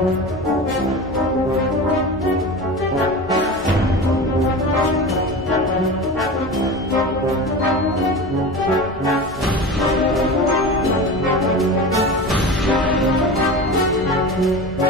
Not like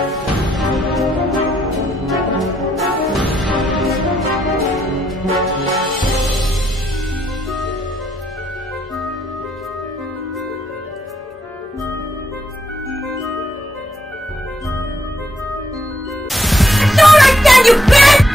that, you bitch!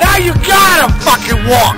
Now you gotta fucking walk!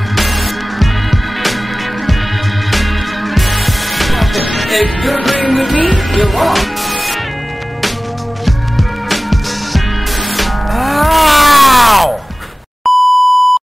If you're agreeing with me, you're wrong.